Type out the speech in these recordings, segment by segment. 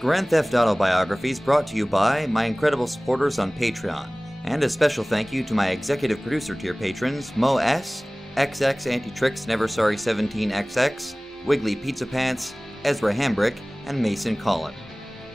Grand Theft Auto Biographies brought to you by my incredible supporters on Patreon, and a special thank you to my executive producer tier patrons Mo S, XX Antitrix Never Sorry 17XX, Wiggly Pizza Pants, Ezra Hambrick, and Mason Collin.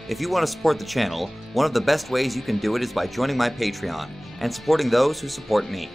If you want to support the channel, one of the best ways you can do it is by joining my Patreon and supporting those who support me.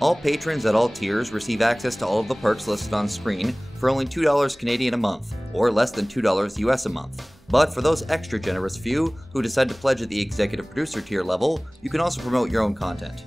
All patrons at all tiers receive access to all of the perks listed on screen for only $2 Canadian a month, or less than $2 US a month. But for those extra generous few who decide to pledge at the executive producer tier level, you can also promote your own content.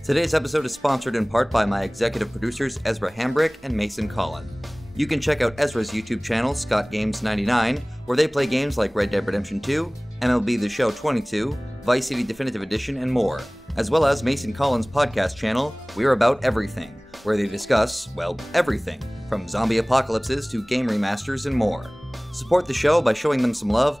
Today's episode is sponsored in part by my executive producers Ezra Hambrick and Mason Collin. You can check out Ezra's YouTube channel, Scott Games 99, where they play games like Red Dead Redemption 2, MLB The Show 22, Vice City Definitive Edition, and more, as well as Mason Collin's podcast channel, We're About Everything, where they discuss, well, everything, from zombie apocalypses to game remasters and more. Support the show by showing them some love,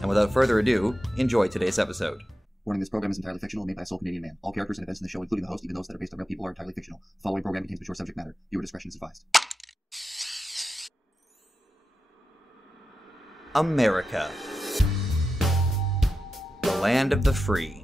and without further ado, enjoy today's episode. Warning this program is entirely fictional, made by a sole Canadian man. All characters and events in the show, including the host, even those that are based on real people, are entirely fictional. The following program contains mature subject matter. Viewer discretion is advised. America. The land of the free.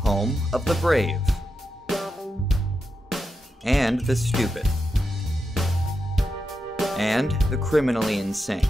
Home of the brave. And the stupid. And the criminally insane.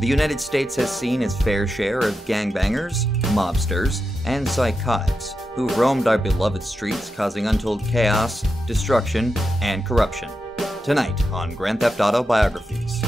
The United States has seen its fair share of gangbangers, mobsters, and psychotics who roamed our beloved streets causing untold chaos, destruction, and corruption. Tonight on Grand Theft Auto Biographies.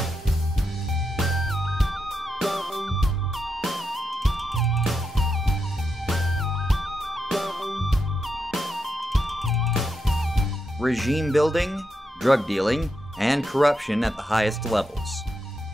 Regime building, drug dealing, and corruption at the highest levels.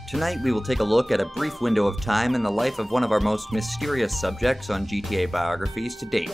Tonight we will take a look at a brief window of time in the life of one of our most mysterious subjects on GTA biographies to date.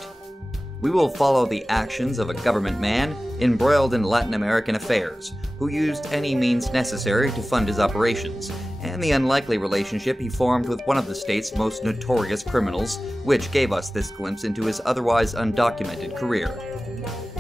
We will follow the actions of a government man embroiled in Latin American affairs, who used any means necessary to fund his operations, and the unlikely relationship he formed with one of the state's most notorious criminals, which gave us this glimpse into his otherwise undocumented career.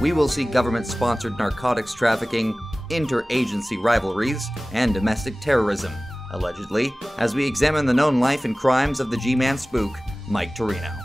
We will see government sponsored narcotics trafficking, interagency rivalries, and domestic terrorism, allegedly, as we examine the known life and crimes of the G Man spook, Mike Toreno.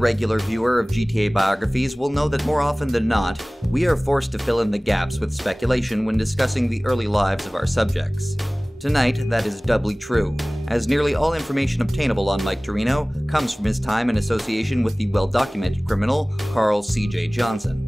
Regular viewer of GTA biographies will know that more often than not, we are forced to fill in the gaps with speculation when discussing the early lives of our subjects. Tonight, that is doubly true, as nearly all information obtainable on Mike Toreno comes from his time in association with the well documented criminal Carl C.J. Johnson.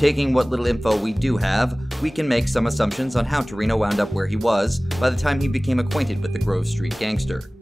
Taking what little info we do have, we can make some assumptions on how Toreno wound up where he was by the time he became acquainted with the Grove Street gangster.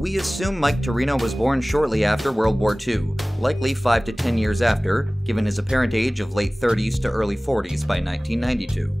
We assume Mike Toreno was born shortly after World War II, likely 5 to 10 years after, given his apparent age of late 30s to early 40s by 1992.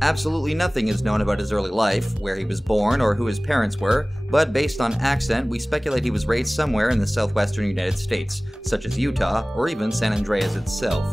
Absolutely nothing is known about his early life, where he was born, or who his parents were, but based on accent, we speculate he was raised somewhere in the southwestern United States, such as Utah or even San Andreas itself.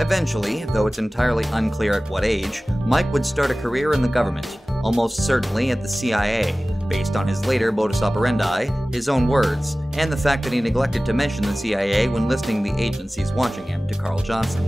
Eventually, though it's entirely unclear at what age, Mike would start a career in the government, almost certainly at the CIA, based on his later modus operandi, his own words, and the fact that he neglected to mention the CIA when listing the agencies watching him to Carl Johnson.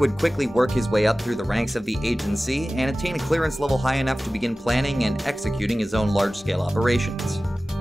Would quickly work his way up through the ranks of the agency and attain a clearance level high enough to begin planning and executing his own large scale operations.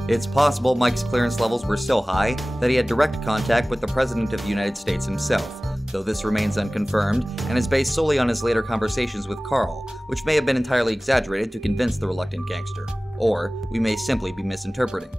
It's possible Mike's clearance levels were so high that he had direct contact with the President of the United States himself, though this remains unconfirmed and is based solely on his later conversations with Carl, which may have been entirely exaggerated to convince the reluctant gangster, or we may simply be misinterpreting.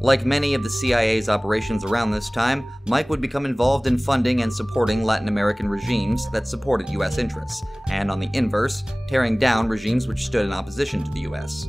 Like many of the CIA's operations around this time, Mike would become involved in funding and supporting Latin American regimes that supported US interests, and on the inverse, tearing down regimes which stood in opposition to the US.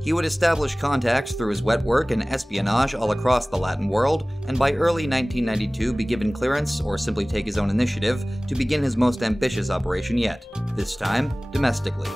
He would establish contacts through his wet work and espionage all across the Latin world, and by early 1992 be given clearance, or simply take his own initiative, to begin his most ambitious operation yet, this time domestically.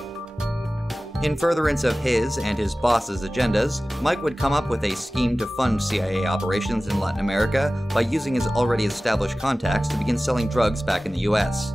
In furtherance of his and his boss's agendas, Mike would come up with a scheme to fund CIA operations in Latin America by using his already established contacts to begin selling drugs back in the US.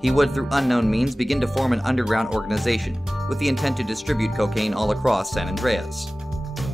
He would, through unknown means, begin to form an underground organization with the intent to distribute cocaine all across San Andreas.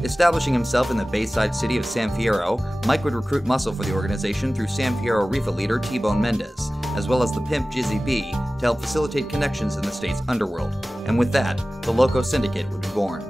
Establishing himself in the bayside city of San Fierro, Mike would recruit muscle for the organization through San Fierro Rifa leader T-Bone Mendez, as well as the pimp Jizzy B, to help facilitate connections in the state's underworld. And with that, the Loco Syndicate would be born.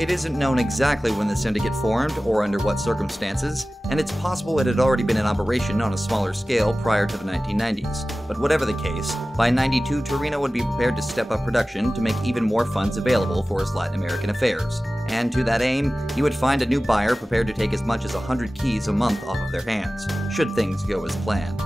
It isn't known exactly when the syndicate formed or under what circumstances, and it's possible it had already been in operation on a smaller scale prior to the 1990s. But whatever the case, by 92 Toreno would be prepared to step up production to make even more funds available for his Latin American affairs. And to that aim, he would find a new buyer prepared to take as much as 100 keys a month off of their hands, should things go as planned.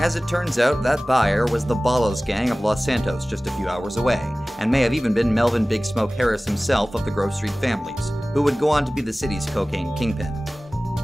As it turns out, that buyer was the Ballas gang of Los Santos just a few hours away, and may have even been Melvin Big Smoke Harris himself of the Grove Street families, who would go on to be the city's cocaine kingpin.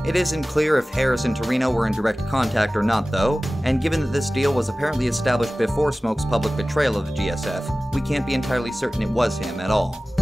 It isn't clear if Harris and Toreno were in direct contact or not, though, and given that this deal was apparently established before Smoke's public betrayal of the GSF, we can't be entirely certain it was him at all.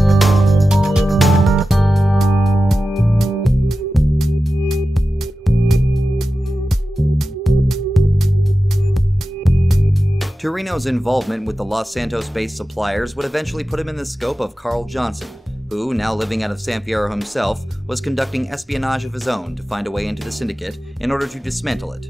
Toreno's involvement with the Los Santos based suppliers would eventually put him in the scope of Carl Johnson, who, now living out of San Fierro himself, was conducting espionage of his own to find a way into the syndicate in order to dismantle it.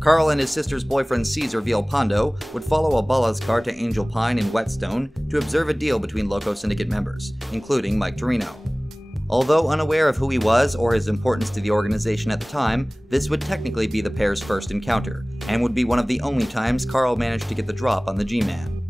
Carl and his sister's boyfriend Caesar Villalpando would follow Abala's car to Angel Pine in Whetstone to observe a deal between Loco Syndicate members, including Mike Toreno. Although unaware of who he was or his importance to the organization at the time, this would technically be the pair's first encounter, and would be one of the only times Carl managed to get the drop on the G-Man.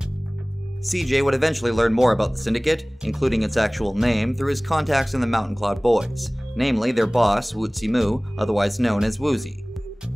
CJ would eventually learn more about the Syndicate, including its actual name, through his contacts in the Mountain Cloud Boys, namely their boss, Wu Zi Mu, otherwise known as Woozie.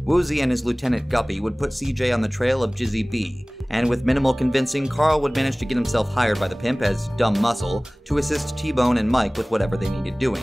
Woozie and his lieutenant Guppy would put CJ on the trail of Jizzy B, and with minimal convincing, Carl would manage to get himself hired by the pimp as Dumb Muscle to assist T-Bone and Mike with whatever they needed doing.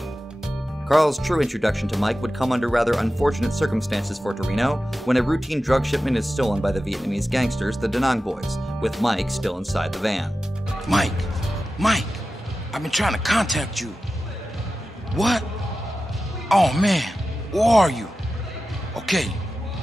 Carl's true introduction to Mike would come under rather unfortunate circumstances for Toreno when a routine drug shipment is stolen by the Vietnamese gangsters, the Da Nang Boys, with Mike still inside the van. Mike, Mike, I've been trying to contact you. What? Oh man, where are you? Okay,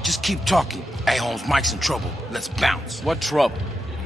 just keep talking. Hey Holmes, Mike's in trouble. Let's bounce. What trouble?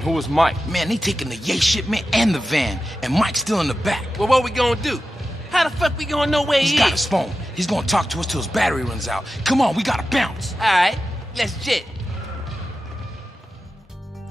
Who was Mike? Man, they taking the yay shipment and the van, and Mike's still in the back. Well, what we gonna do? How the fuck we gonna know where He's he got is? his phone. He's gonna talk to us till his battery runs out. Come on, we gotta bounce. Alright, let's jet.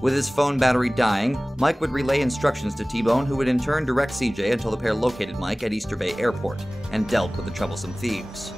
With his phone battery dying, Mike would relay instructions to T-Bone, who would in turn direct CJ until the pair located Mike at Easter Bay Airport and dealt with the troublesome thieves.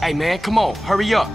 Hey man, come on, hurry up.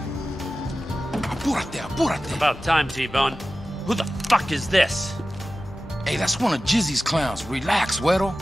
Apúrate, apúrate. About time, T-Bone. Who the fuck is this? Hey, that's one of Jizzy's clowns. Relax, Weddle.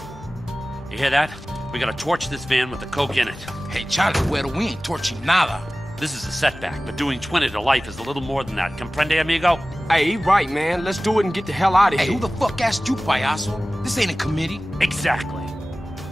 You hear that? We gotta torch this van with the coke in it. Hey, Charlie, Weddle, we ain't torching nada. This is a setback, but doing 20 to life is a little more than that. Comprende, amigo? Hey, he right, man. Let's do it and get the hell out of Hey, here. who the fuck asked you, payaso? This ain't a committee. Exactly.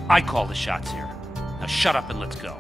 I call the shots here. Now shut up and let's go.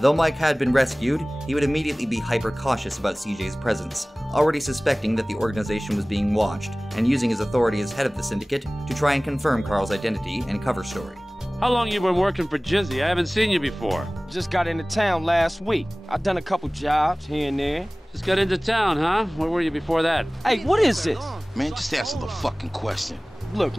Though Mike had been rescued, he would immediately be hyper cautious about CJ's presence, already suspecting that the organization was being watched, and using his authority as head of the syndicate to try and confirm Carl's identity and cover story. How long you been working for Jizzy? I haven't seen you before. Just got into town last week. I done a couple jobs here and there. Just got into town, huh? Where were you before that? Hey, what is this? Man, just answer the fucking question. Look,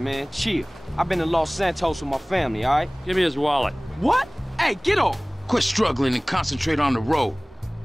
man, chill. I've been to Los Santos with my family, all right? Give me his wallet. What? Hey, get off! Quit struggling and concentrate on the road.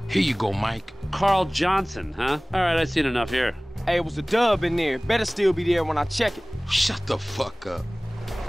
Here you go, Mike. Carl Johnson, huh? All right, I've seen enough here. Hey, it was a dub in there. Better still be there when I check it. Shut the fuck up.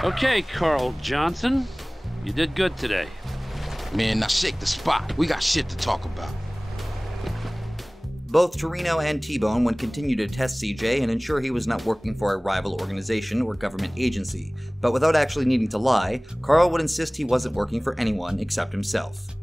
Okay, Carl Johnson. You did good today. Man, now shake the spot. We got shit to talk about. Both Toreno and T-Bone would continue to test CJ and ensure he was not working for a rival organization or government agency, but without actually needing to lie, Carl would insist he wasn't working for anyone except himself.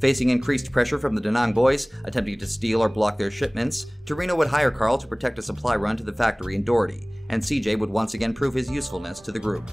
Facing increased pressure from the Da Nang boys, attempting to steal or block their shipments, Toreno would hire Carl to protect a supply run to the factory in Doherty, and CJ would once again prove his usefulness to the group.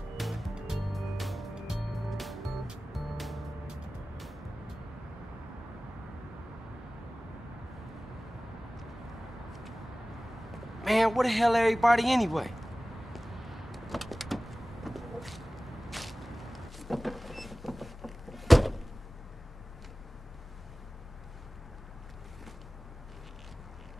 Man, where the hell everybody anyway?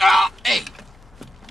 Ah, hey!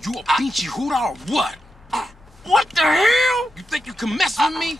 You a pinchy hooter or what? Ah, what the hell? You think you can mess with me?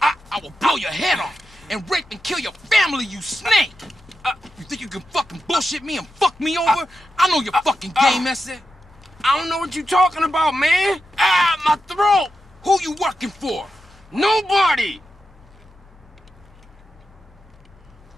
I, I will blow your head off and rape and kill your family, you snake! Uh, you think you can fucking bullshit me and fuck me over? I know your fucking game, it. I don't know what you're talking about, man. Ah, my throat! Who you working for? Nobody!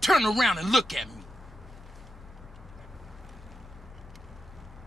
Turn around and look at me.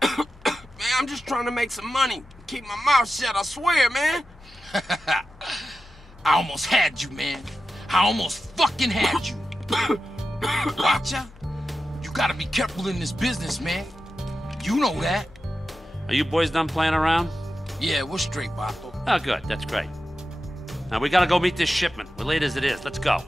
Man, I'm just trying to make some money. Keep my mouth shut, I swear, man. I almost had you, man. I almost fucking had you. Watch out. You gotta be careful in this business, man. You know that. Are you boys done playing around? Yeah, we're straight, Bato. Oh, good. That's great. Now we gotta go meet this shipment. We're late as it is. Let's go.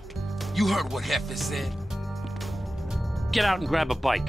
You heard what Hefe said. Get out and grab a bike.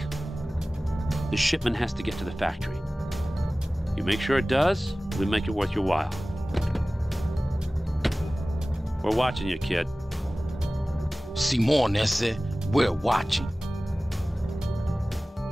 The shipment has to get to the factory. You make sure it does, we make it worth your while. We're watching you, kid. Simon, that's it. We're watching.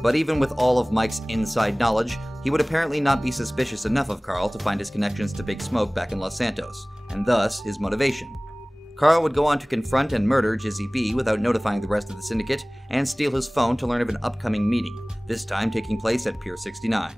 But even with all of Mike's inside knowledge, he would apparently not be suspicious enough of Carl to find his connections to Big Smoke back in Los Santos, and thus his motivation. Carl would go on to confront and murder Jizzy B without notifying the rest of the syndicate, and steal his phone to learn of an upcoming meeting, this time taking place at Pier 69.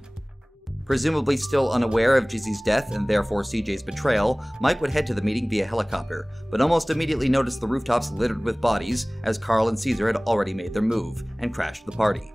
Presumably still unaware of Jizzy's death and therefore CJ's betrayal, Mike would head to the meeting via helicopter, but almost immediately noticed the rooftops littered with bodies, as Carl and Caesar had already made their move, and crashed the party.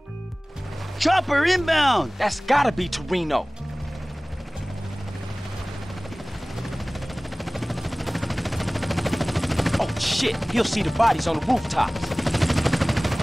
Chopper inbound! That's gotta be Toreno! Oh shit, he'll see the bodies on the rooftops.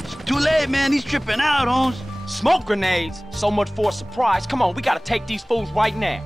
It's too late, man. He's tripping out, Holmes. Smoke grenades? So much for a surprise. Come on, we gotta take these fools right now.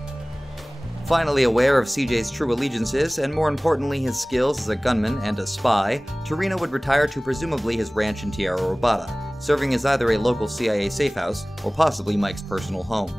Finally aware of CJ's true allegiances, and more importantly his skills as a gunman and a spy, Toreno would retire to presumably his ranch in Tierra Robada, serving as either a local CIA safehouse or possibly Mike's personal home.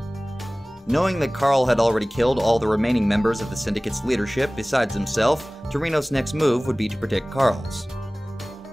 Knowing that Carl had already killed all the remaining members of the Syndicate's leadership besides himself, Toreno's next move would be to protect Carl's.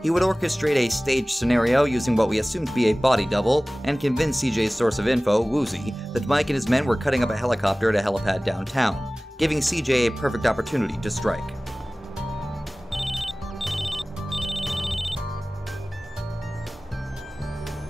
He would orchestrate a staged scenario using what we assumed to be a body double and convince CJ's source of info, Woozie, that Mike and his men were cutting up a helicopter at a helipad downtown, giving CJ a perfect opportunity to strike.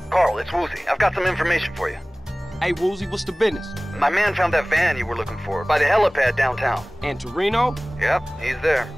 Carl, it's Woozie. I've got some information for you. Hey, Woozie, what's the business? My man found that van you were looking for by the helipad downtown. And Toreno? Yep, he's there.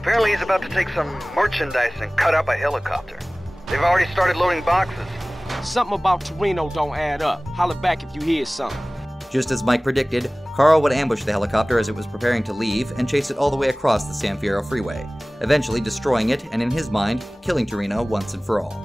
Apparently he's about to take some merchandise and cut up a helicopter. They've already started loading boxes. Something about Toreno don't add up. Holler back if you hear something. Just as Mike predicted, Carl would ambush the helicopter as it was preparing to leave and chase it all the way across the San Fierro freeway, eventually destroying it and, in his mind, killing Toreno once and for all.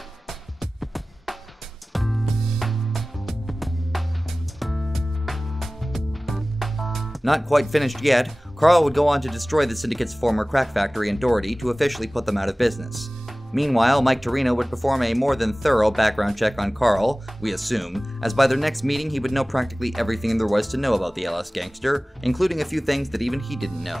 Not quite finished yet, Carl would go on to destroy the Syndicate's former crack factory in Doherty to officially put them out of business. Meanwhile, Mike Toreno would perform a more than thorough background check on Carl, we assume, as by their next meeting he would know practically everything there was to know about the LS gangster, including a few things that even he didn't know.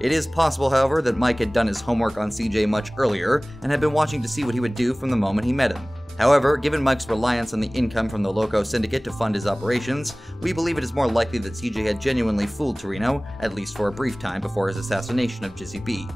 It is possible, however, that Mike had done his homework on CJ much earlier and had been watching to see what he would do from the moment he met him. However, given Mike's reliance on the income from the Loco Syndicate to fund his operations, we believe it is more likely that CJ had genuinely fooled Toreno, at least for a brief time before his assassination of Jizzy B.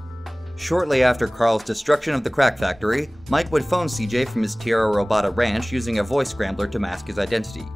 Shortly after Carl's destruction of the crack factory, Mike would phone CJ from his Tierra Robada ranch using a voice scrambler to mask his identity.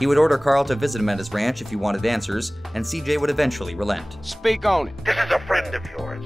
He would order Carl to visit him at his ranch if he wanted answers, and CJ would eventually relent. Speak on it. This is a friend of yours.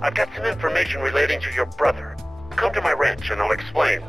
I've got some information relating to your brother. Come to my ranch and I'll explain.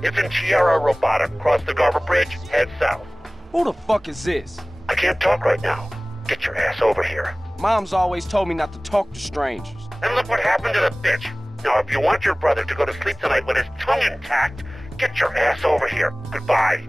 It's in Tierra Robada. Cross the Garver Bridge, head south. Who the fuck is this? I can't talk right now. Get your ass over here. Mom's always told me not to talk to strangers. And look what happened to the bitch. Now, if you want your brother to go to sleep tonight with his tongue intact, get your ass over here. Goodbye.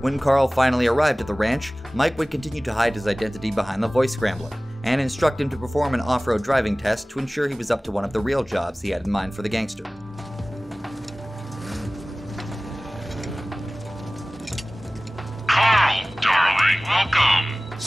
When Carl finally arrived at the ranch, Mike would continue to hide his identity behind the voice scrambler and instruct him to perform an off road driving test to ensure he was up to one of the real jobs he had in mind for the gangster.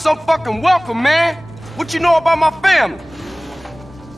So fucking welcome, man. What you know about my family?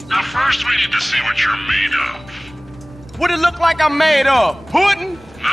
Now, first we need to see what you're made of. What it look like I'm made of? Pudding? No,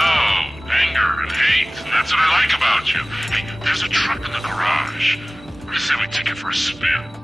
anger and hate. That's what I like about you. Hey, there's a truck in the garage. I say we take it for a spin.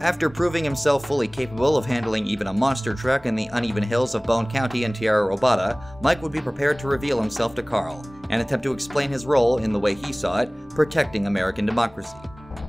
After proving himself fully capable of handling even a monster truck in the uneven hills of Bone County and Tierra Robada, Mike would be prepared to reveal himself to Carl and attempt to explain his role in the way he saw it, protecting American democracy.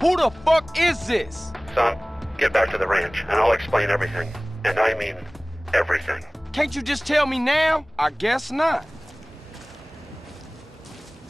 Who the fuck is this? Son, get back to the ranch, and I'll explain everything. And I mean everything. Can't you just tell me now? I guess not.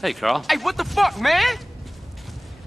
Hey, Carl. Hey, what the fuck, man?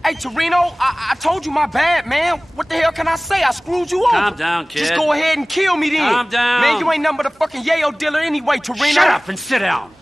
Hey, Toreno, I, I told you my bad, man. What the hell can I say? I screwed you over. Calm down, kid. Just go ahead and kill me then. Calm down. Man, you ain't nothing but a fucking yayo dealer anyway, Toreno. Shut up and sit down.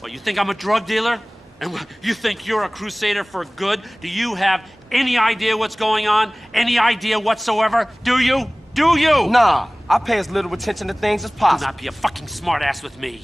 What, you think I'm a drug dealer? And you think you're a crusader for good? Do you have any idea what's going on? Any idea whatsoever? Do you? Do you? Nah, I pay as little attention to things as Do possible. not be a fucking smartass with me.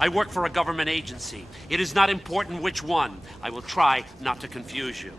I work for a government agency. It is not important which one. I will try not to confuse you.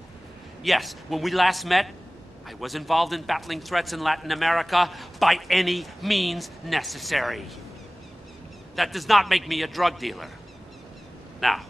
Yes, when we last met, I was involved in battling threats in Latin America by any means necessary. That does not make me a drug dealer. Now,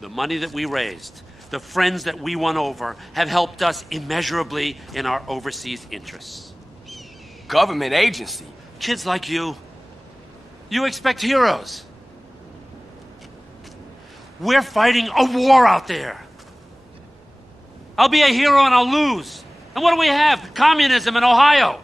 the money that we raised, the friends that we won over, have helped us immeasurably in our overseas interests. Government agency. Kids like you, you expect heroes. We're fighting a war out there. I'll be a hero and I'll lose. And what do we have? Communism in Ohio.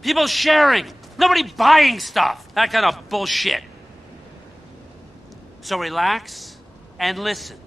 People sharing. Nobody buying stuff. That kind of bullshit. So relax and listen.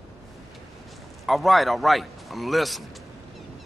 All right, all right. I'm listening.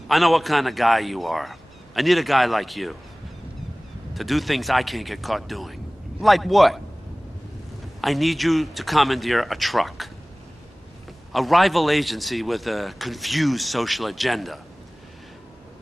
I know what kind of guy you are. I need a guy like you to do things I can't get caught doing. Like what? I need you to commandeer a truck. A rival agency with a confused social agenda.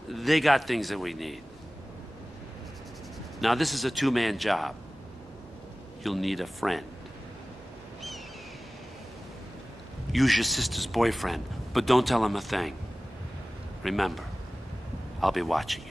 They got things that we need. Now, this is a two man job. You'll need a friend. Use your sister's boyfriend, but don't tell him a thing. Remember, I'll be watching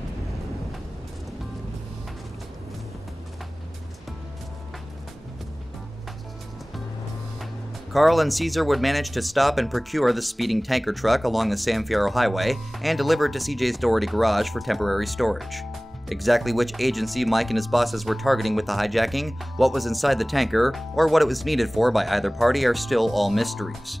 Carl and Caesar would manage to stop and procure the speeding tanker truck along the San Fierro Highway and deliver it to CJ's Doherty garage for temporary storage. Exactly which agency Mike and his bosses were targeting with the hijacking, what was inside the tanker, or what it was needed for by either party are still all mysteries.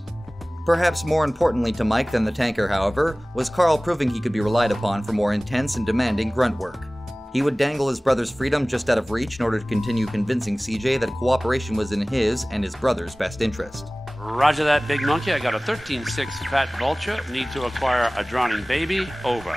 Perhaps more importantly to Mike than the tanker, however, was Carl proving he could be relied upon for more intense and demanding grunt work. He would dangle his brother's freedom just out of reach in order to continue convincing CJ that cooperation was in his and his brother's best interest. Roger that, big monkey. I got a 13-6 fat vulture. Need to acquire a drowning baby. Over.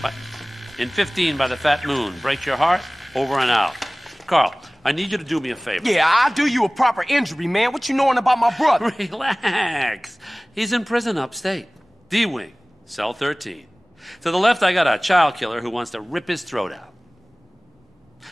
What? In 15 by the fat moon. Break your heart. Over and out. Carl, I need you to do me a favor. Yeah, I'll do you a proper injury, man. What you knowing about my brother? Relax. He's in prison upstate. D-Wing, cell 13. To the left, I got a child killer who wants to rip his throat out.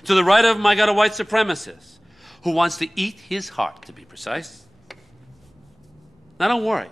To the right of him, I got a white supremacist who wants to eat his heart, to be precise. Now, don't worry.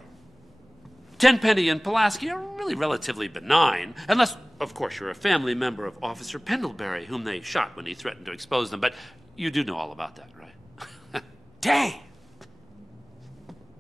Tenpenny and Pulaski are really relatively benign, unless, of course, you're a family member of Officer Pendlebury, whom they shot when he threatened to expose them. But you do know all about that, right? Dang!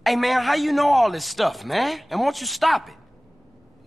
Hey, man, how you know all this stuff, man? And won't you stop it?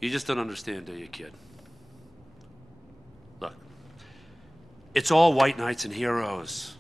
You just don't understand, do you, kid? Look, it's all white knights and heroes.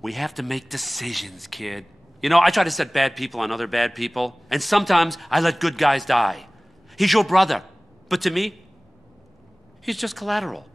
We have to make decisions, kid. You know, I try to set bad people on other bad people, and sometimes I let good guys die. He's your brother, but to me, he's just collateral.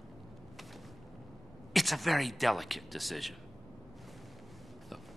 It's a very delicate decision.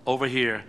Over here,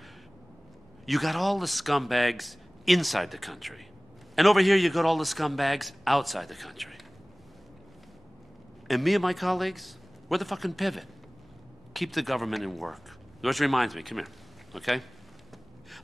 you got all the scumbags inside the country. And over here, you got all the scumbags outside the country. And me and my colleagues, we're the fucking pivot. Keep the government in work. Which reminds me, come here, okay?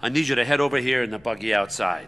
I need you to head over here in the buggy outside.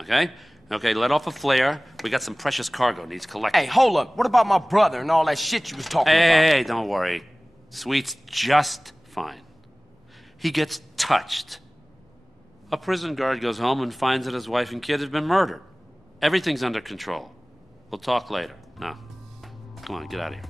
Okay? Okay, let off a flare. We got some precious cargo needs collecting. Hey, hold up. What about my brother and all that shit you was talking Hey, about? hey, hey, don't worry. Sweet's just fine. He gets touched. A prison guard goes home and finds that his wife and kid have been murdered. Everything's under control. We'll talk later. Now, come on, get out of here.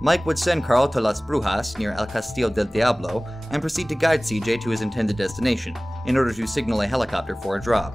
Mike would send Carl to Las Brujas near El Castillo del Diablo and proceed to guide CJ to his intended destination in order to signal a helicopter for a drop.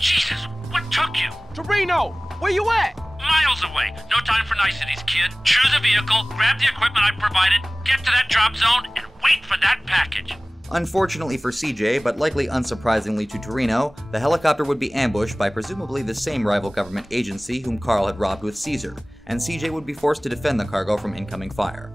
Jesus, what took you? Toreno, where you at? Miles away. No time for niceties, kid. Choose a vehicle, grab the equipment I provided, get to that drop zone, and wait for that package. Unfortunately for CJ, but likely unsurprisingly to Toreno, the helicopter would be ambushed by presumably the same rival government agency whom Carl had robbed with Caesar, and CJ would be forced to defend the cargo from incoming fire.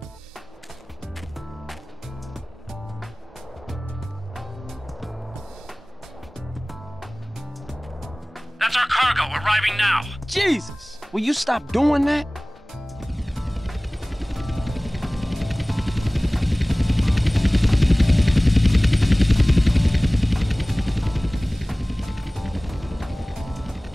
That's our cargo arriving now. Jesus, will you stop doing that?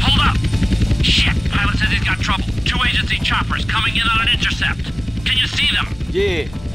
Hold up! Shit, pilot says he's got trouble. Two agency choppers coming in on an intercept. Can you see them? Yeah.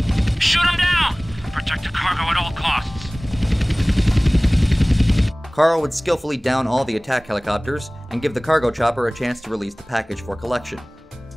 Carl would skillfully down all the attack helicopters and give the cargo chopper a chance to release the package for collection.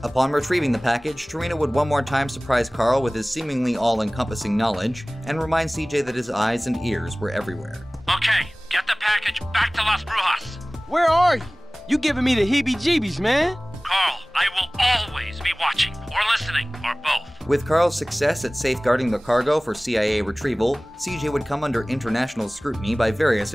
Upon retrieving the package, Toreno would one more time surprise Carl with his seemingly all encompassing knowledge and remind CJ that his eyes and ears were everywhere. Okay, get the package back to Las Brujas. Where are you? You giving me the heebie-jeebies, man. Carl, I will always be watching, or listening, or both. With Carl's success at safeguarding the cargo for CIA retrieval, CJ would come under international scrutiny by various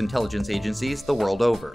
intelligence agencies the world over.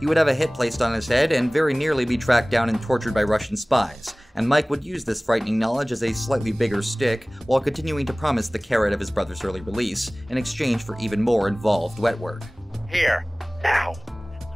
He would have a hit placed on his head and very nearly be tracked down and tortured by Russian spies, and Mike would use this frightening knowledge as a slightly bigger stick while continuing to promise the carrot of his brother's early release in exchange for even more involved wet work. Here, now.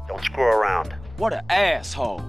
Don't screw around. What an asshole.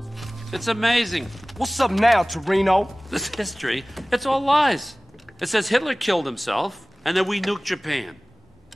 It's amazing. What's up now, Toreno? This history, it's all lies. It says Hitler killed himself and then we nuked Japan.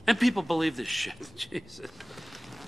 And people believe this shit. Jesus.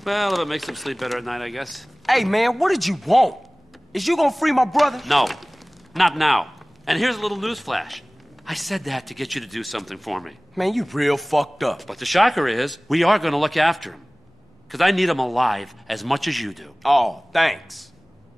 Well, if it makes them sleep better at night, I guess. Hey, man, what did you want? Is you gonna free my brother? No, not now. And here's a little news flash. I said that to get you to do something for me. Man, you real fucked up. But the shocker is, we are going to look after him. Because I need him alive as much as you do. Oh, thanks.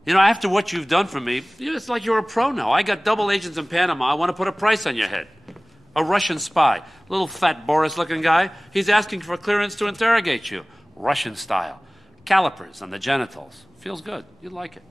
You know, after what you've done for me, it's like you're a pro now. I got double agents in Panama. I want to put a price on your head. A Russian spy, little fat Boris looking guy, he's asking for clearance to interrogate you. Russian style. Calipers on the genitals. Feels good. You'd like it.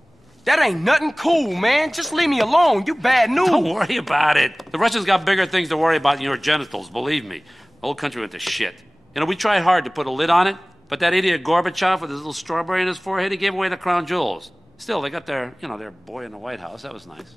That ain't nothing cool, man. Just leave me alone. You bad news. Don't worry about it. The Russians got bigger things to worry about than your genitals, believe me. The whole country went to shit. You know, we tried hard to put a lid on it, but that idiot Gorbachev with his little strawberry in his forehead, he gave away the crown jewels. Still, they got their, you know, their boy in the White House. That was nice.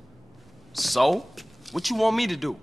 So, what you want me to do?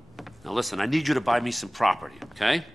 Now listen, I need you to buy me some property, okay?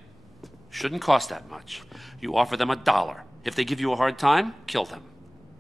Shouldn't cost that much. You offer them a dollar. If they give you a hard time, kill them.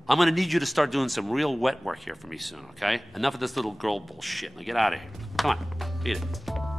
I'm gonna need you to start doing some real wet work here for me soon, okay? Enough of this little girl bullshit. Now get out of here. Come on, beat it.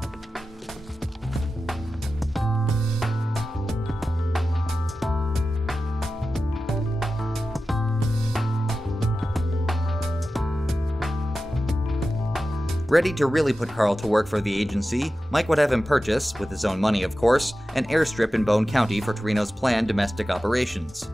Ready to really put Carl to work for the agency, Mike would have him purchase, with his own money of course, an airstrip in Bone County for Toreno's planned domestic operations.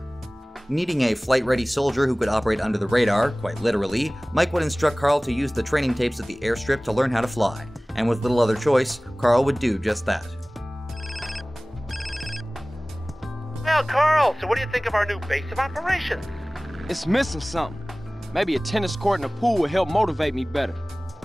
Needing a flight ready soldier who could operate under the radar, quite literally, Mike would instruct Carl to use the training tapes at the airstrip to learn how to fly, and with little other choice, Carl would do just that. Well, Carl, so what do you think of our new base of operations? It's missing something. Maybe a tennis court and a pool would help motivate me better.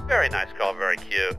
Very nice, Carl, very cute.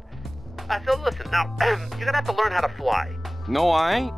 Uh, so listen, now, you're gonna have to learn how to fly. No, I ain't.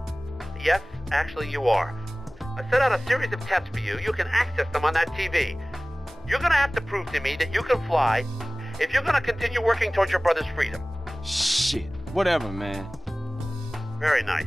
Yes, actually you are. I set out a series of tests for you. You can access them on that TV. You're gonna have to prove to me that you can fly if you're gonna continue working towards your brother's freedom. Shit. Whatever, man. Very nice.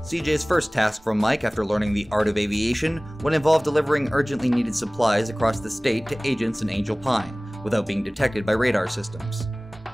CJ's first task from Mike after learning the art of aviation would involve delivering urgently needed supplies across the state to agents in Angel Pine without being detected by radar systems.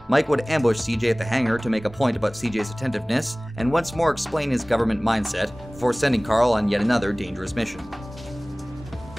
Mike would ambush CJ at the hangar to make a point about CJ's attentiveness and once more explain his government mindset before sending Carl on yet another dangerous mission.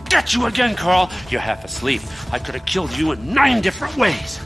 Get you again, Carl! You're half asleep. I could have killed you in nine different ways.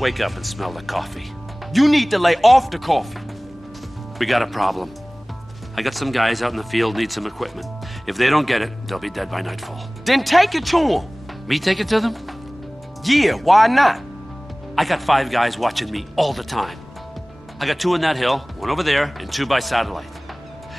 Wake up and smell the coffee. You need to lay off the coffee. We got a problem. I got some guys out in the field need some equipment. If they don't get it, they'll be dead by nightfall. Then take it to them. Me take it to them? Yeah, why not? I got five guys watching me all the time. I got two in that hill, one over there, and two by satellite.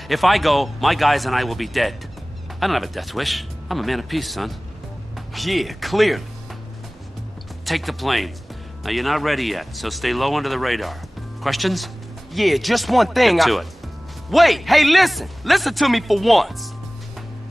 If I go, my guys and I will be dead. I don't have a death wish. I'm a man of peace, son. Yeah, clearly. Take the plane. Now, you're not ready yet, so stay low under the radar. Questions? Yeah, just one thing. Get to I... it. Wait, hey, listen. Listen to me for once.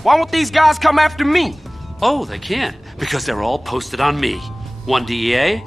Why won't these guys come after me? Oh, they can't, because they're all posted on me. One DEA,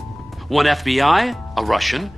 one FBI, a Russian,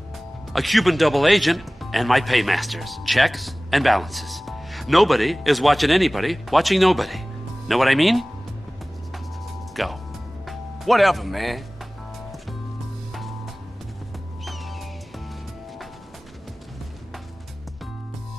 a Cuban double agent, and my paymasters, checks and balances. Nobody is watching anybody, watching nobody. Know what I mean? Go. Whatever, man.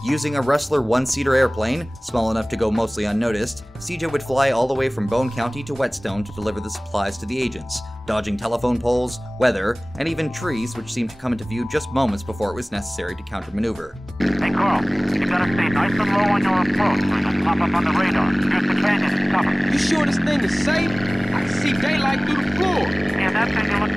Using a Rustler one seater airplane, small enough to go mostly unnoticed, CJ would fly all the way from Bone County to Whetstone to deliver the supplies to the agents, dodging telephone poles, weather, and even trees which seemed to come into view just moments before it was necessary to countermaneuver. Hey, Carl, you gotta stay nice and low on your approach or you'll pop up on the radar. Use the canyon as cover. You sure this thing is safe? I can see daylight through the floor. Yeah, that figure looks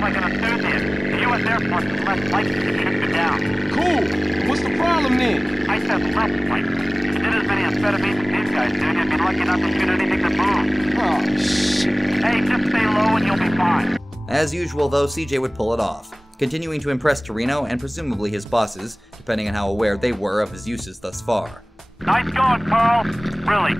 like an enthusiast. The U.S. Air Force is less likely to shoot down. Cool. What's the problem then? I said less likely. If you did as many amphetamines as these guys did, you'd be lucky not to shoot anything that moves. Oh, shit. Hey, just stay low and you'll be fine. As usual, though, CJ would pull it off, continuing to impress Toreno and presumably his bosses, depending on how aware they were of his uses thus far. Nice going, Carl. Really,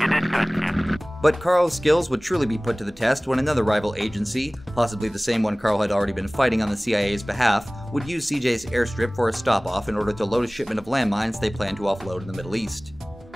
you did good, kid. But Carl's skills would truly be put to the test when another rival agency, possibly the same one Carl had already been fighting on the CIA's behalf, would use CJ's airstrip for a stop off in order to load a shipment of landmines they planned to offload in the Middle East.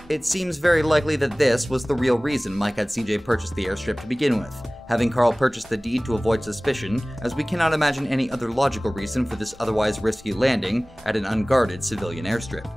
It seems very likely that this was the real reason Mike had CJ purchase the airstrip to begin with, having Carl purchase the deed to avoid suspicion, as we cannot imagine any other logical reason for this otherwise risky landing at an unguarded civilian airstrip.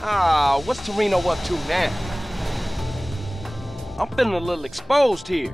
Ah, what's Toreno up to now? I'm feeling a little exposed here.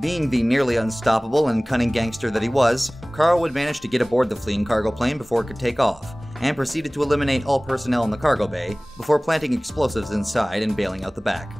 Being the nearly unstoppable and cunning gangster that he was, Carl would manage to get aboard the fleeing cargo plane before it could take off, and proceeded to eliminate all personnel in the cargo bay before planting explosives inside and bailing out the back.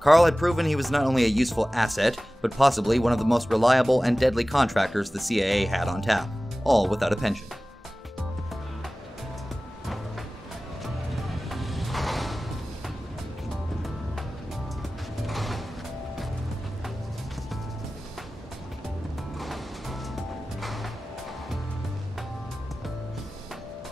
Carl had proven he was not only a useful asset, but possibly one of the most reliable and deadly contractors the CIA had on tap, all without a pension.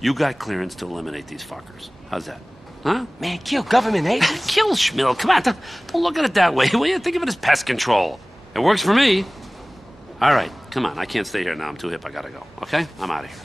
You got clearance to eliminate these fuckers. How's that? Huh? Man, kill government agents? kill Schmill. Come on, don't, don't look at it that way, will you? Think of it as pest control. It works for me. All right, come on. I can't stay here now. I'm too hip. I gotta go. Okay? I'm out of here.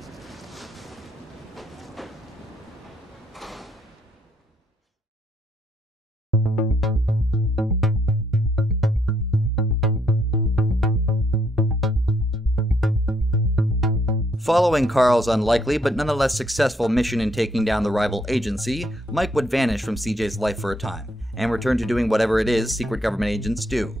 Following Carl's unlikely but nonetheless successful mission in taking down the rival agency, Mike would vanish from CJ's life for a time, and return to doing whatever it is secret government agents do.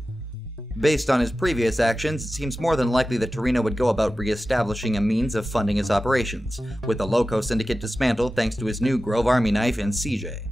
Based on his previous actions, it seems more than likely that Toreno would go about re establishing a means of funding his operations, with the Loco Syndicate dismantled thanks to his new Grove Army knife and CJ.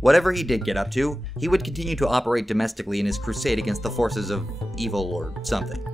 Whatever he did get up to, he would continue to operate domestically in his crusade against the forces of evil or something.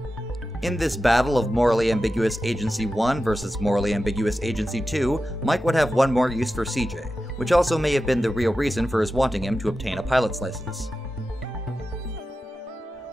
In this battle of morally ambiguous Agency 1 versus morally ambiguous Agency 2, Mike would have one more use for CJ, which also may have been the real reason for his wanting him to obtain a pilot's license.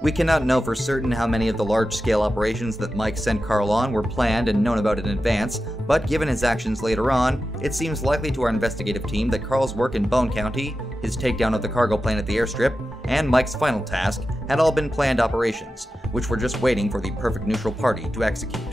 We cannot know for certain how many of the large scale operations that Mike sent Carl on were planned and known about in advance, but given his actions later on, it seems likely to our investigative team that Carl's work in Bone County, his takedown of the cargo plane at the airstrip, and Mike's final task had all been planned operations, which were just waiting for the perfect neutral party to execute.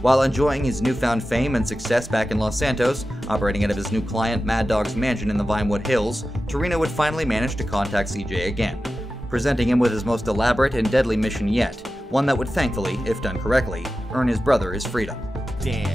While enjoying his newfound fame and success back in Los Santos, operating out of his new client Mad Dog's mansion in the Vinewood Hills, Toreno would finally manage to contact CJ again, presenting him with his most elaborate and deadly mission yet, one that would thankfully, if done correctly, earn his brother his freedom. Damn.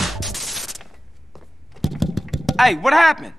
Hey, what happened?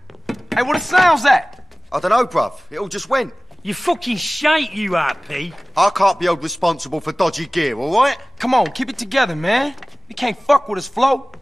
Hey, what the sound's that? I don't know, bruv. It all just went. You fucking shite, you RP. I can't be held responsible for dodgy gear, alright? Come on, keep it together, man. You can't fuck with us, Flo.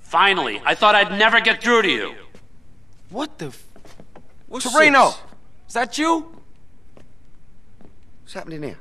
Finally, I thought I'd never get through to you. What the f- What's Toreno, this? is that you? What's happening here?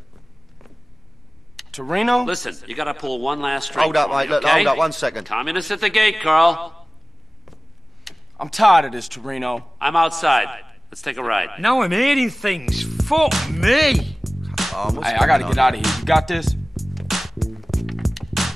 Toreno? Listen, you gotta pull one last string. Hold up, for me, mate. Look, okay? hold up one second. Communist at the gate, Carl. I'm tired of this, Toreno. I'm outside. Let's take a ride. Now I'm eating things. Fuck me. Oh, Hey, I gotta get out of here. You got this?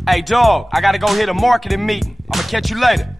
Hey, dog, I gotta go hit a marketing meeting. I'm gonna catch you later.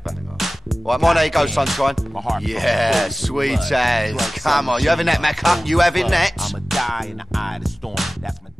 Right, mine, there you go, sunshine. My heart. Yeah, sweet as. Come on, you having that, Macca? You having that? I'ma die in the eye of the storm. That's my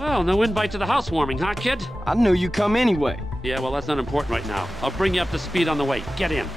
Well, no invite to the housewarming, huh, kid? I knew you'd come anyway. Yeah, well, that's not important right now. I'll bring you up to speed on the way. Get in.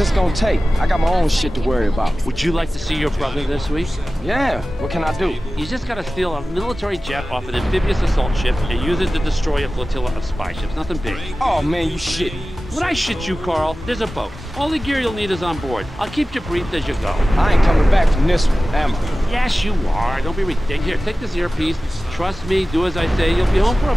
This gonna take? I got my own shit to worry about. Would you like to see your brother this week? Yeah, what can I do? You just gotta steal a military jet off an amphibious assault ship and use it to destroy a flotilla of spy ships. Nothing big. Oh man, you shit. When I shit you, Carl, there's a boat. All the gear you'll need is on board. I'll keep you briefed as you go. I ain't coming back from this one, am I? Yes, you are. Don't be ridiculous. Here, take this earpiece. Trust me, do as I say. You'll be home for a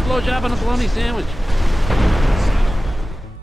blowjob and a bologna sandwich.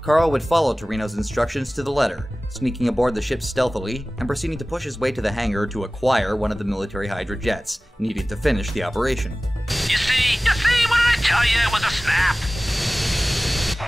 Carl would follow Toreno's instructions to the letter, sneaking aboard the ship stealthily and proceeding to push his way to the hangar to acquire one of the military Hydra jets, needed to finish the operation. You see, you see, what did I tell you? It was a snap.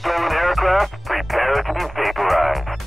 Stolen aircraft, prepare to be vaporized.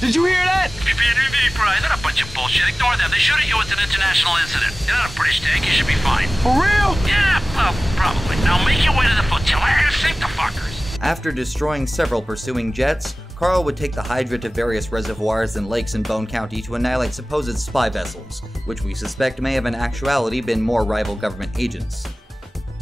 Did you hear that? Prepare to be vaporized. That's a bunch of bullshit. Ignore them. They shoot at you. It's an international incident. You're not a British tank. You should be fine. For real? Yeah, well, probably. Now make your way to the flotilla and sink the fuckers. After destroying several pursuing jets, Carl would take the Hydra to various reservoirs and lakes in Bone County to annihilate supposed spy vessels, which we suspect may have in actuality been more rival government agents.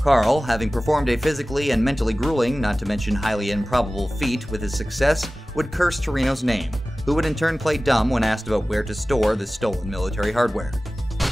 Carl, having performed a physically and mentally grueling, not to mention highly improbable feat with his success, would curse Toreno's name, who would in turn play dumb when asked about where to store the stolen military hardware.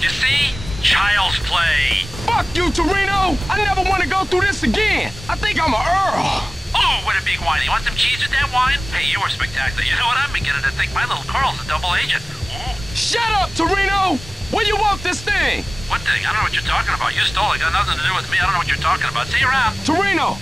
You see? Child's play. Fuck you, Toreno! I never want to go through this again. I think I'm a Earl. Oh, what a big whine. You want some cheese with that whine? Hey, you were spectacular. You know what? I'm beginning to think my little Carl's a double agent. Ooh. Shut up, Toreno! Where you want this thing? What thing? I don't know what you're talking about. You stole it. Got nothing to do with me. I don't know what you're talking about. See you around. Toreno!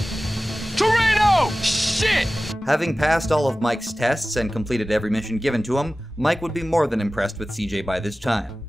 Toreno! Shit! Having passed all of Mike's tests and completed every mission given to him, Mike would be more than impressed with CJ by this time.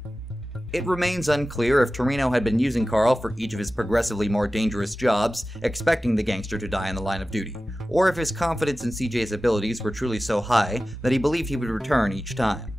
It remains unclear if Toreno had been using Carl for each of his progressively more dangerous jobs, expecting the gangster to die in the line of duty, or if his confidence in CJ's abilities were truly so high that he believed he would return each time.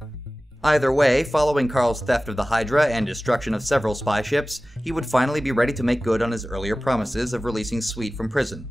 Either way, following Carl's theft of the Hydra and destruction of several spy ships, he would finally be ready to make good on his earlier promises of releasing Sweet from prison.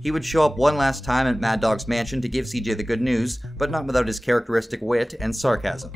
He would show up one last time at Mad Dog's mansion to give CJ the good news, but not without his characteristic wit and sarcasm.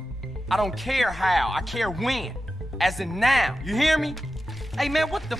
I don't care how, I care when as in now. You hear me? Hey, man, what the?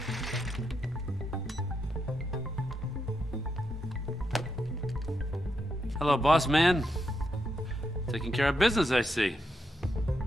Hello, boss man. Taking care of business, I see.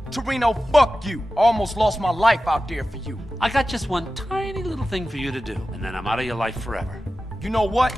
Toreno, fuck you. Almost lost my life out there for you. I got just one tiny little thing for you to do, and then I'm out of your life forever. You know what?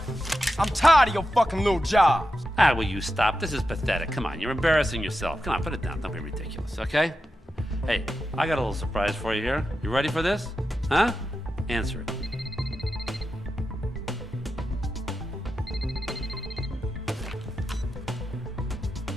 I'm tired of your fucking little jobs. Ah, will you stop? This is pathetic. Come on, you're embarrassing yourself. Come on, put it down. Don't be ridiculous, okay? Hey, I got a little surprise for you here. You ready for this? Huh? Answer it.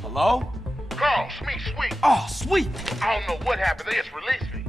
Hello? Carl, Sweet, Sweet. Oh, Sweet. I don't know what happened. They just released me.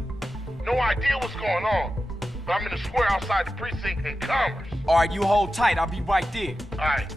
No idea what's going on. But I'm in the square outside the precinct in Commerce. All right, you hold tight. I'll be right there. All right.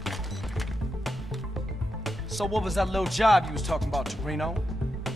So what was that little job you was talking about, Toreno?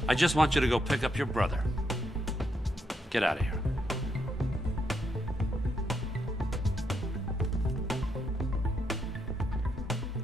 I just want you to go pick up your brother. Get out of here.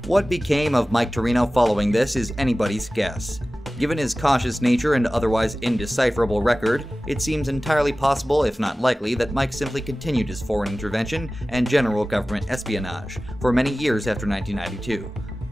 What became of Mike Toreno following this is anybody's guess. Given his cautious nature and otherwise indecipherable record, it seems entirely possible, if not likely, that Mike simply continued his foreign intervention and general government espionage for many years after 1992.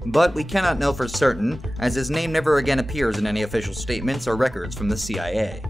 But we cannot know for certain, as his name never again appears in any official statements or records from the CIA.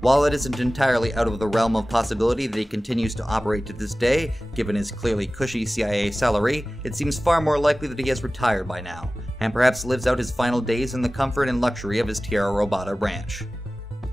While it isn't entirely out of the realm of possibility that he continues to operate to this day, given his clearly cushy CIA salary, it seems far more likely that he has retired by now, and perhaps lives out his final days in the comfort and luxury of his Tierra Robada ranch.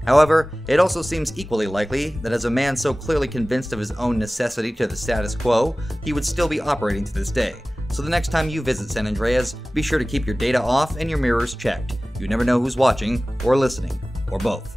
However, it also seems equally likely that as a man so clearly convinced of his own necessity to the status quo, he would still be operating to this day. So the next time you visit San Andreas, be sure to keep your data off and your mirrors checked. You never know who's watching, or listening, or both.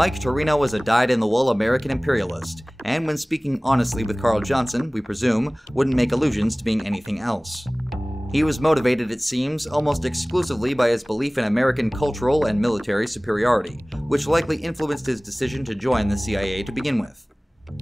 Mike Toreno was a dyed in the wool American imperialist, and when speaking honestly with Carl Johnson, we presume, wouldn't make allusions to being anything else. He was motivated, it seems, almost exclusively by his belief in American cultural and military superiority, which likely influenced his decision to join the CIA to begin with.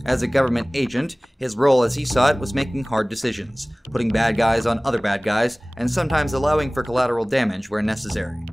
As a government agent, his role as he saw it was making hard decisions, putting bad guys on other bad guys, and sometimes allowing for collateral damage where necessary.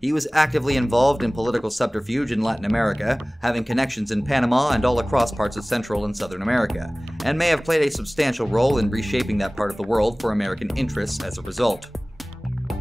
He was actively involved in political subterfuge in Latin America, having connections in Panama and all across parts of Central and Southern America, and may have played a substantial role in reshaping that part of the world for American interests as a result.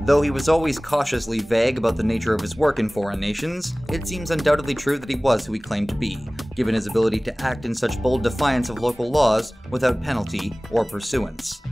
Though he was always cautiously vague about the nature of his work in foreign nations, it seems undoubtedly true that he was who he claimed to be, given his ability to act in such bold defiance of local laws without penalty or pursuance.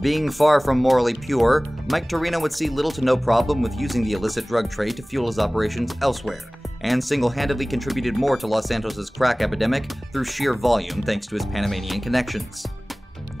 Being far from morally pure, Mike Toreno would see little to no problem with using the illicit drug trade to fuel his operations elsewhere, and single handedly contributed more to Los Santos' crack epidemic through sheer volume thanks to his Panamanian connections.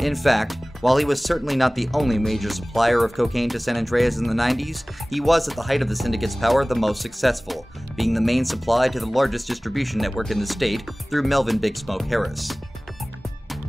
In fact, while he was certainly not the only major supplier of cocaine to San Andreas in the 90s, he was at the height of the syndicate's power the most successful, being the main supply to the largest distribution network in the state through Melvin Big Smoke Harris.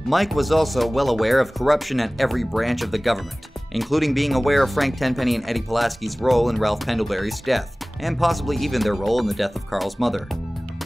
Mike was also well aware of corruption at every branch of the government, including being aware of Frank Tenpenny and Eddie Pulaski's role in Ralph Pendlebury's death, and possibly even their role in the death of Carl's mother.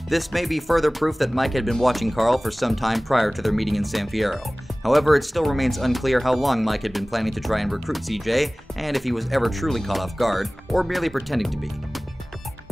This may be further proof that Mike had been watching Carl for some time prior to their meeting in San Fierro. However, it still remains unclear how long Mike had been planning to try and recruit CJ, and if he was ever truly caught off guard, or merely pretending to be.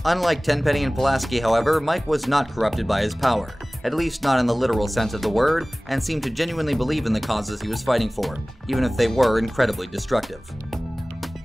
Unlike Tenpenny and Pulaski, however, Mike was not corrupted by his power, at least not in the literal sense of the word, and seemed to genuinely believe in the causes he was fighting for, even if they were incredibly destructive.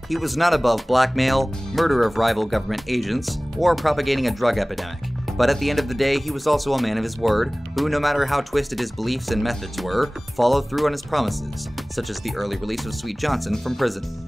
He was not above blackmail, murder of rival government agents, or propagating a drug epidemic, but at the end of the day, he was also a man of his word, who, no matter how twisted his beliefs and methods were, followed through on his promises, such as the early release of Sweet Johnson from prison.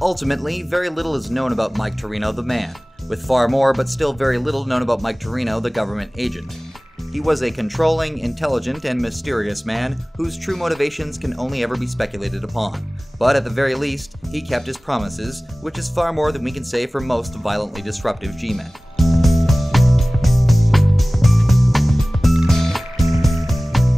Ultimately, very little is known about Mike Toreno the man, with far more but still very little known about Mike Toreno the government agent. He was a controlling, intelligent, and mysterious man whose true motivations can only ever be speculated upon. But at the very least, he kept his promises, which is far more than we can say for most violently disruptive G-men.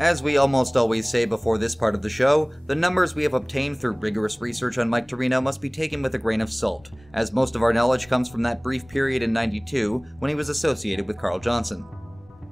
As we almost always say before this part of the show, the numbers we have obtained through rigorous research on Mike Toreno must be taken with a grain of salt, as most of our knowledge comes from that brief period in 92 when he was associated with Carl Johnson.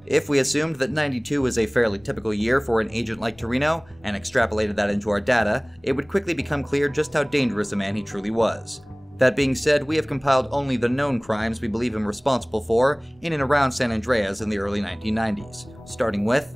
If we assumed that 92 was a fairly typical year for an agent like Toreno and extrapolated that into our data, it would quickly become clear just how dangerous a man he truly was. That being said, we have compiled only the known crimes we believe him responsible for in and around San Andreas in the early 1990s, starting with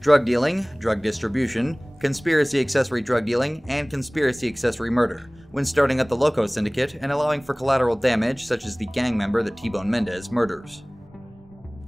drug dealing, drug distribution, conspiracy accessory drug dealing, and conspiracy accessory murder, when starting up the Loco Syndicate and allowing for collateral damage such as the gang member that T-Bone Mendez murders.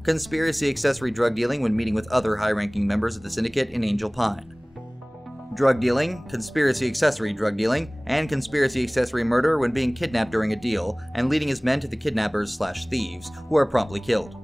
Conspiracy accessory drug dealing when meeting with other high-ranking members of the syndicate in Angel Pine. Drug dealing, conspiracy accessory drug dealing, and conspiracy accessory murder when being kidnapped during a deal and leading his men to the kidnappers slash thieves, who are promptly killed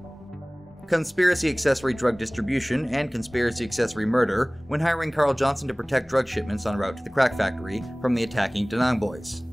conspiracy accessory drug distribution, and conspiracy accessory murder when hiring Carl Johnson to protect drug shipments en route to the crack factory from the attacking Da Nang boys.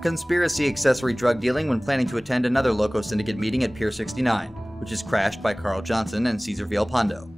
Conspiracy accessory drug dealing when planning to attend another Loco Syndicate meeting at Pier 69, which is crashed by Carl Johnson and Cesar Villalpando.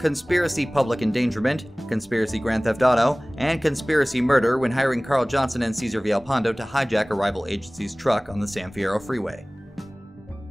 Conspiracy public endangerment, conspiracy grand theft auto, and conspiracy murder when hiring Carl Johnson and Cesar Villalpando to hijack a rival agency's truck on the San Fierro freeway.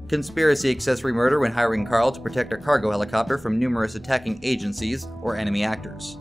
Conspiracy accessory murder when hiring Carl to protect a cargo helicopter from numerous attacking agencies or enemy actors.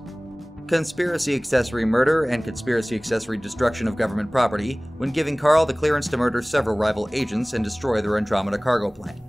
Conspiracy accessory murder and conspiracy accessory destruction of government property when giving Carl the clearance to murder several rival agents and destroy their Andromeda cargo plane.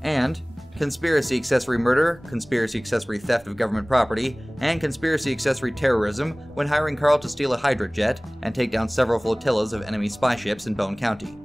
And conspiracy accessory murder, conspiracy accessory theft of government property, and conspiracy accessory terrorism when hiring Carl to steal a Hydra jet and take down several flotillas of enemy spy ships in Bone County.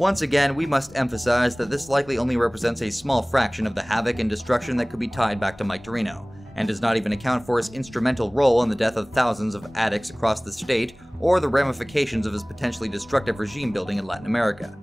Once again, we must emphasize that this likely only represents a small fraction of the havoc and destruction that could be tied back to Mike Toreno, and does not even account for his instrumental role in the death of thousands of addicts across the state or the ramifications of his potentially destructive regime building in Latin America.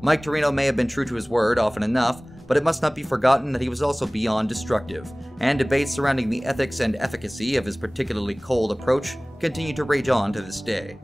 Mike Toreno may have been true to his word often enough, but it must not be forgotten that he was also beyond destructive, and debates surrounding the ethics and efficacy of his particularly cold approach continue to rage on to this day.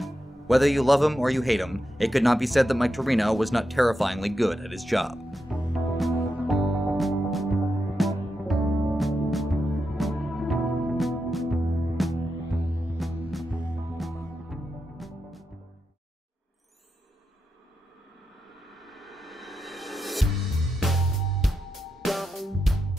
Whether you love him or you hate him, it could not be said that Mike Toreno was not terrifyingly good at his job.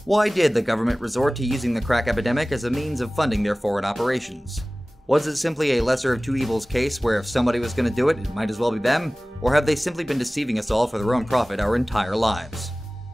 Why did the government resort to using the crack epidemic as a means of funding their foreign operations? Was it simply a lesser of two evils case where if somebody was going to do it, it might as well be them? Or have they simply been deceiving us all for their own profit our entire lives?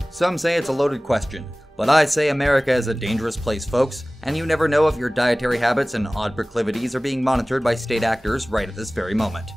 Some say it's a loaded question, but I say America is a dangerous place, folks, and you never know if your dietary habits and odd proclivities are being monitored by state actors right at this very moment.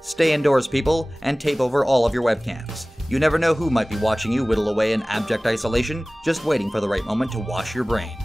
Stay indoors, people, and tape over all of your webcams. You never know who might be watching you whittle away in abject isolation, just waiting for the right moment to wash your brain.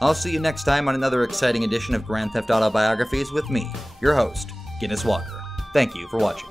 I'll see you next time on another exciting edition of Grand Theft Auto Biographies with me, your host, Guiness Walker. Thank you for watching.